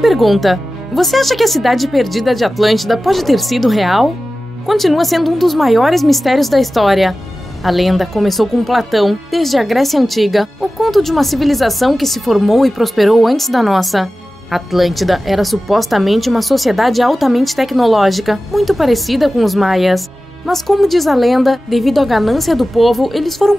Pergunta: você acha que a cidade perdida de Atlântida pode ter sido real? Continua sendo um dos maiores mistérios da história. A lenda começou com Platão, desde a Grécia Antiga, o conto de uma civilização que se formou e prosperou antes da nossa. Atlântida era supostamente uma sociedade altamente tecnológica, muito parecida com os maias. Mas, como diz a lenda, devido à ganância do povo, eles foram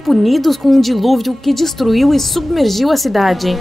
punidos com um dilúvio que destruiu e submergiu a cidade.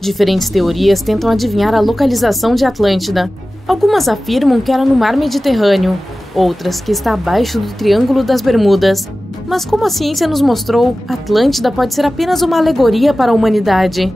Diferentes teorias tentam adivinhar a localização de Atlântida. Algumas afirmam que era no mar Mediterrâneo, outras que está abaixo do Triângulo das Bermudas. Mas, como a ciência nos mostrou, Atlântida pode ser apenas uma alegoria para a humanidade.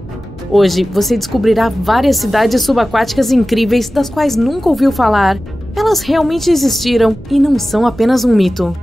Hoje você descobrirá várias cidades subaquáticas incríveis das quais nunca ouviu falar. Elas realmente existiram e não são apenas um mito.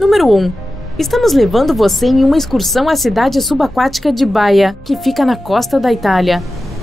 Número 1. Estamos levando você em uma excursão à cidade subaquática de Baia, que fica na costa da Itália.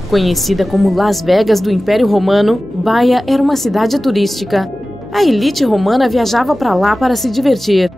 Conhecida como Las Vegas do Império Romano, Baia era uma cidade turística. A elite romana viajava para lá para se divertir.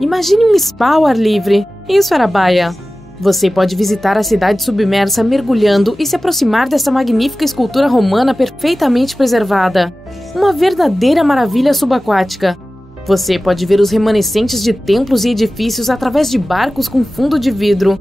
Imagine um spa ao ar livre. Isso era Baia. Você pode visitar a cidade submersa mergulhando e se aproximar dessa magnífica escultura romana perfeitamente preservada. Uma verdadeira maravilha subaquática. Você pode ver os remanescentes de templos e edifícios através de barcos com fundo de vidro.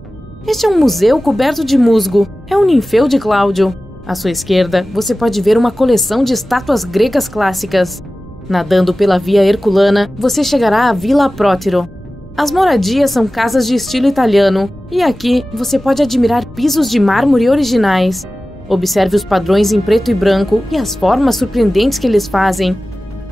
Este é um museu coberto de musgo. É o Ninfeu de Cláudio. À sua esquerda, você pode ver uma coleção de estátuas gregas clássicas. Nadando pela via Herculana, você chegará à Vila Prótiro, as moradias são casas de estilo italiano, e aqui você pode admirar pisos de mármore originais. Observe os padrões em preto e branco e as formas surpreendentes que eles fazem.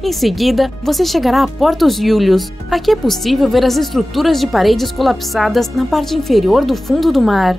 Em seguida, você chegará a Portos Iulius. Aqui é possível ver as estruturas de paredes colapsadas na parte inferior do fundo do mar.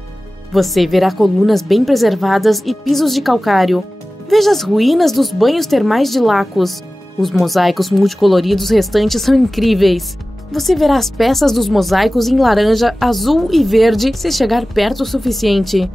Você verá colunas bem preservadas e pisos de calcário. Veja as ruínas dos banhos termais de Lacos. Os mosaicos multicoloridos restantes são incríveis. Você verá as peças dos mosaicos em laranja, azul e verde se chegar perto o suficiente.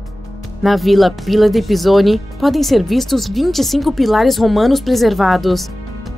Na vila Pila de Pisoni podem ser vistos 25 pilares romanos preservados.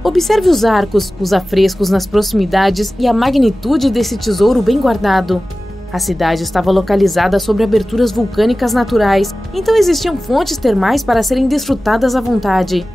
Observe os arcos, os afrescos nas proximidades e a magnitude desse tesouro bem guardado. A cidade estava localizada sobre aberturas vulcânicas naturais, então existiam fontes termais para serem desfrutadas à vontade.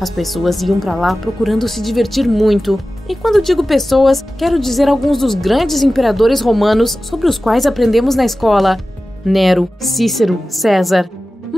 As pessoas iam para lá procurando se divertir muito, e quando digo pessoas, quero dizer alguns dos grandes imperadores romanos sobre os quais aprendemos na escola: Nero, Cícero, César.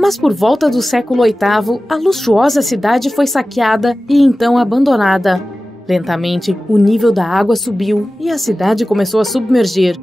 Mas por volta do século VIII, a luxuosa cidade foi saqueada e então abandonada. Lentamente, o nível da água subiu e a cidade começou a submergir.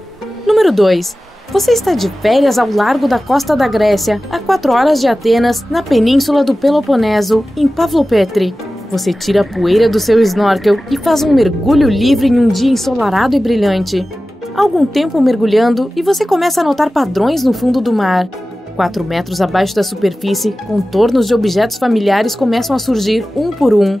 Número 2. Você está de férias ao largo da costa da Grécia, a 4 horas de Atenas, na península do Peloponeso, em Pavlopetri. Você tira a poeira do seu snorkel e faz um mergulho livre em um dia ensolarado e brilhante. Algum tempo mergulhando e você começa a notar padrões no fundo do mar. Quatro metros abaixo da superfície, contornos de objetos familiares começam a surgir um por um.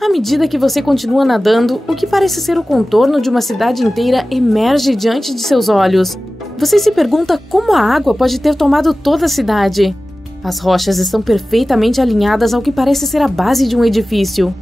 À medida que você continua nadando, o que parece ser o contorno de uma cidade inteira emerge diante de seus olhos. Você se pergunta como a água pode ter tomado toda a cidade. As rochas estão perfeitamente alinhadas ao que parece ser a base de um edifício.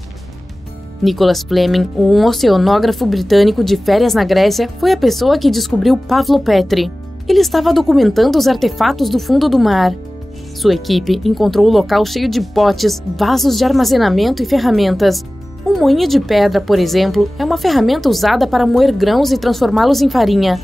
Nicholas Fleming, um oceanógrafo britânico de férias na Grécia, foi a pessoa que descobriu Pavlopetri. Ele estava documentando os artefatos do fundo do mar. Sua equipe encontrou o local cheio de potes, vasos de armazenamento e ferramentas. Um moinho de pedra, por exemplo, é uma ferramenta usada para moer grãos e transformá-los em farinha.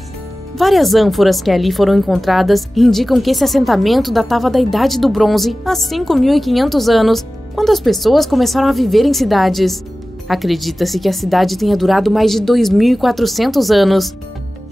Várias ânforas que ali foram encontradas indicam que esse assentamento datava da Idade do Bronze, há 5.500 anos, quando as pessoas começaram a viver em cidades. Acredita-se que a cidade tenha durado mais de 2.400 anos.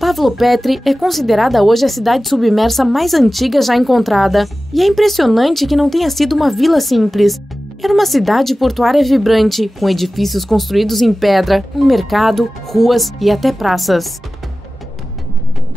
Pavlopetri é considerada hoje a cidade submersa mais antiga já encontrada, e é impressionante que não tenha sido uma vila simples. Era uma cidade portuária vibrante, com edifícios construídos em pedra, um mercado, ruas e até praças.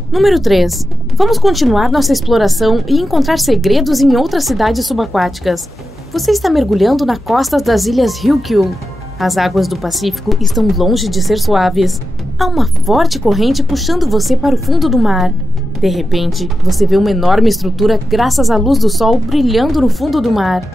Número 3. Vamos continuar nossa exploração e encontrar segredos em outras cidades subaquáticas. Você está mergulhando na costa das ilhas Ryukyu. As águas do Pacífico estão longe de ser suaves. Há uma forte corrente puxando você para o fundo do mar. De repente, você vê uma enorme estrutura graças à luz do sol brilhando no fundo do mar.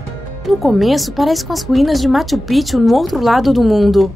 No começo, parece com as ruínas de Machu Picchu no outro lado do mundo.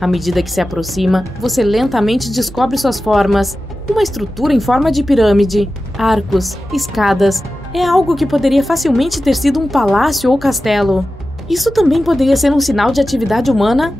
À medida que se aproxima, você lentamente descobre suas formas uma estrutura em forma de pirâmide, arcos, escadas, é algo que poderia facilmente ter sido um palácio ou castelo. Isso também poderia ser um sinal de atividade humana?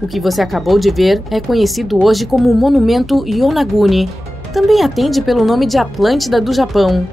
O que você acabou de ver é conhecido hoje como o Monumento Yonaguni. Também atende pelo nome de Atlântida do Japão.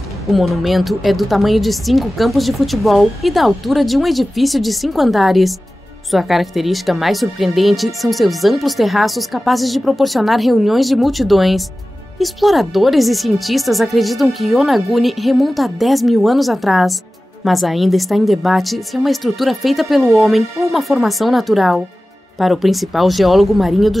O monumento é do tamanho de cinco campos de futebol e da altura de um edifício de cinco andares. Sua característica mais surpreendente são seus amplos terraços capazes de proporcionar reuniões de multidões. Exploradores e cientistas acreditam que Yonaguni remonta a 10 mil anos atrás, mas ainda está em debate se é uma estrutura feita pelo homem ou uma formação natural. Para o principal geólogo marinho do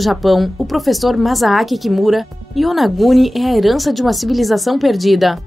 Japão, o professor Masaaki Kimura, Yonaguni é a herança de uma civilização perdida.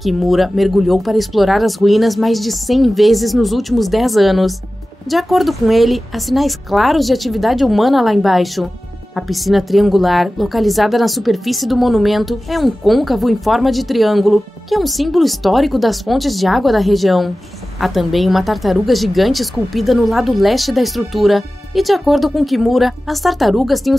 Kimura mergulhou para explorar as ruínas mais de 100 vezes nos últimos 10 anos. De acordo com ele, há sinais claros de atividade humana lá embaixo. A piscina triangular, localizada na superfície do monumento, é um côncavo em forma de triângulo, que é um símbolo histórico das fontes de água da região. Há também uma tartaruga gigante esculpida no lado leste da estrutura, e de acordo com Kimura, as tartarugas têm um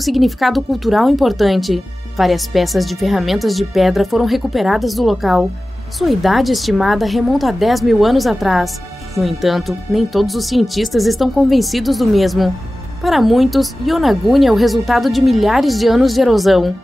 significado cultural importante. Várias peças de ferramentas de pedra foram recuperadas do local, sua idade estimada remonta a 10 mil anos atrás. No entanto, nem todos os cientistas estão convencidos do mesmo. Para muitos, Yonaguni é o resultado de milhares de anos de erosão.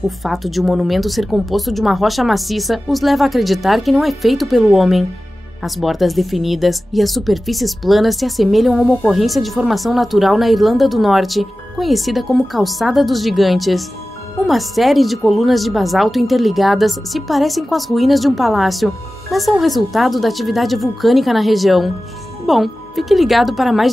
O fato de o um monumento ser composto de uma rocha maciça os leva a acreditar que não é feito pelo homem. As bordas definidas e as superfícies planas se assemelham a uma ocorrência de formação natural na Irlanda do Norte, conhecida como Calçada dos Gigantes. Uma série de colunas de basalto interligadas se parecem com as ruínas de um palácio, mas são resultado da atividade vulcânica na região. Bom, fique ligado para mais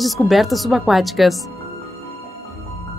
descobertas subaquáticas.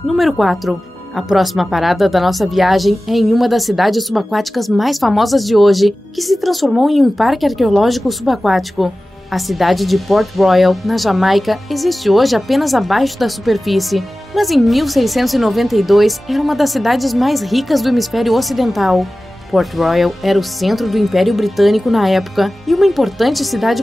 Número 4. A próxima parada da nossa viagem é em uma das cidades subaquáticas mais famosas de hoje, que se transformou em um parque arqueológico subaquático. A cidade de Port Royal, na Jamaica, existe hoje apenas abaixo da superfície, mas em 1692 era uma das cidades mais ricas do hemisfério ocidental. Port Royal era o centro do Império Britânico na época e uma importante cidade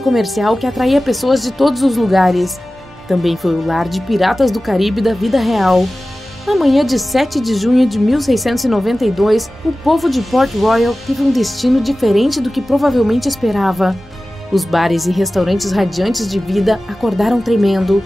comercial que atraía pessoas de todos os lugares. Também foi o lar de piratas do Caribe da vida real. Na manhã de 7 de junho de 1692, o povo de Port Royal teve um destino diferente do que provavelmente esperava. Os bares e restaurantes radiantes de vida acordaram tremendo,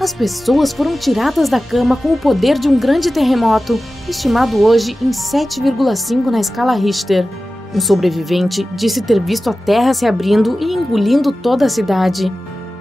as pessoas foram tiradas da cama com o poder de um grande terremoto, estimado hoje em 7,5 na escala Richter. Um sobrevivente disse ter visto a terra se abrindo e engolindo toda a cidade.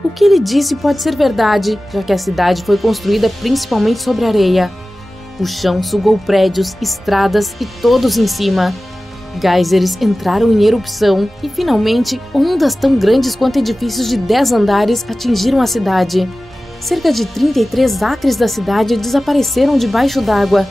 O que ele disse pode ser verdade, já que a cidade foi construída principalmente sobre areia. O chão sugou prédios, estradas e todos em cima. Geysers entraram em erupção e, finalmente, ondas tão grandes quanto edifícios de 10 andares atingiram a cidade cerca de 33 acres da cidade desapareceram debaixo d'água.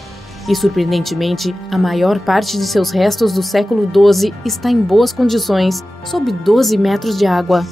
E, surpreendentemente, a maior parte de seus restos do século XII está em boas condições, sob 12 metros de água.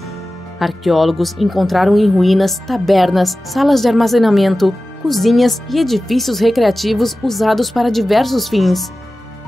Arqueólogos encontraram em ruínas tabernas, salas de armazenamento, cozinhas e edifícios recreativos usados para diversos fins.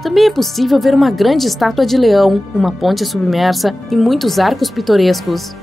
Também é possível ver uma grande estátua de leão, uma ponte submersa e muitos arcos pitorescos.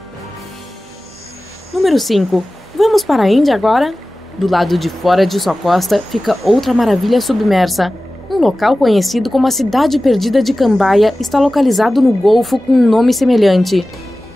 Número 5. Vamos para a Índia agora? Do lado de fora de sua costa fica outra maravilha submersa. Um local conhecido como a Cidade Perdida de Cambaia está localizado no Golfo com um nome semelhante.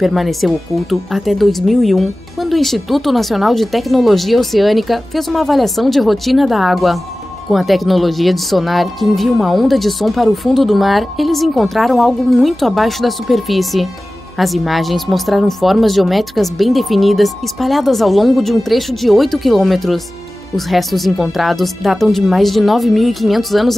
Permaneceu oculto até 2001, quando o Instituto Nacional de Tecnologia Oceânica fez uma avaliação de rotina da água. Com a tecnologia de sonar que envia uma onda de som para o fundo do mar, eles encontraram algo muito abaixo da superfície. As imagens mostraram formas geométricas bem definidas espalhadas ao longo de um trecho de 8 quilômetros. Os restos encontrados datam de mais de 9.500 anos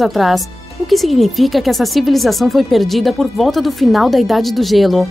atrás, o que significa que essa civilização foi perdida por volta do final da Idade do Gelo.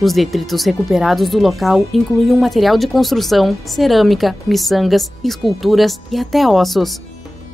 Os detritos recuperados do local incluíam material de construção, cerâmica, miçangas, esculturas e até ossos.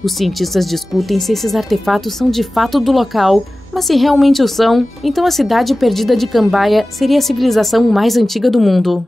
Os cientistas discutem se esses artefatos são de fato do local mas se realmente o são, então a cidade perdida de Cambaia seria a civilização mais antiga do mundo.